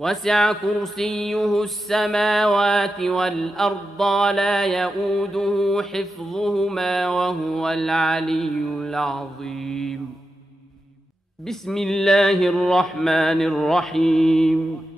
وسع كرسيه السماوات والأرض لا يؤوده حفظهما وهو العلي العظيم. بسم الله الرحمن الرحيم.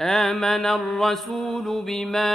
آمن الرسول بما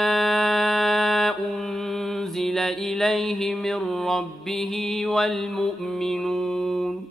أنزل إليه من ربه والمؤمنون.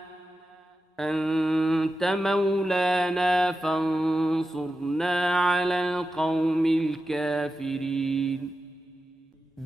أنت مولانا فانصرنا على القوم الكافرين.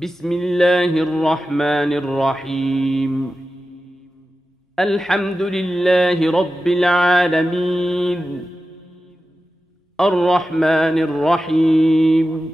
بسم الله الرحمن الرحيم. الحمد لله رب العالمين. الرحمن الرحيم.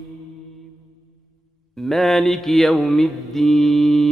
مالك يوم الدين.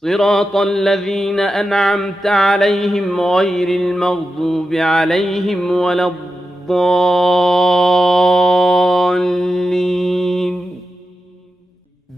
صراط الذين أنعمت عليهم غير المغضوب عليهم ولا الضالين.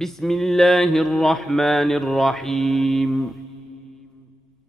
بسم الله الرحمن الرحيم.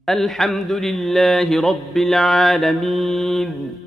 الحمد لله رب العالمين.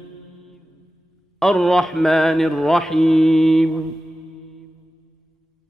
الرحمن الرحيم.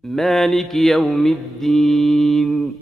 مالك يوم الدين.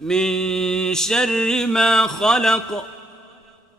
من شر ما خلق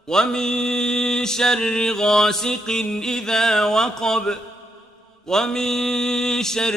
ومن شر غاسق إذا وقب ومن شر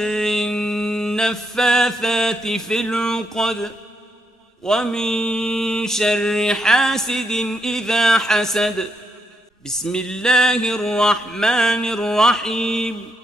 النفاثات في العقد ومن شر حاسد إذا حسد. بسم الله الرحمن الرحيم.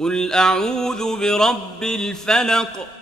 قل أعوذ برب الفلق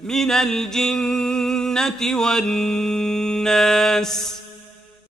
من الجنة والناس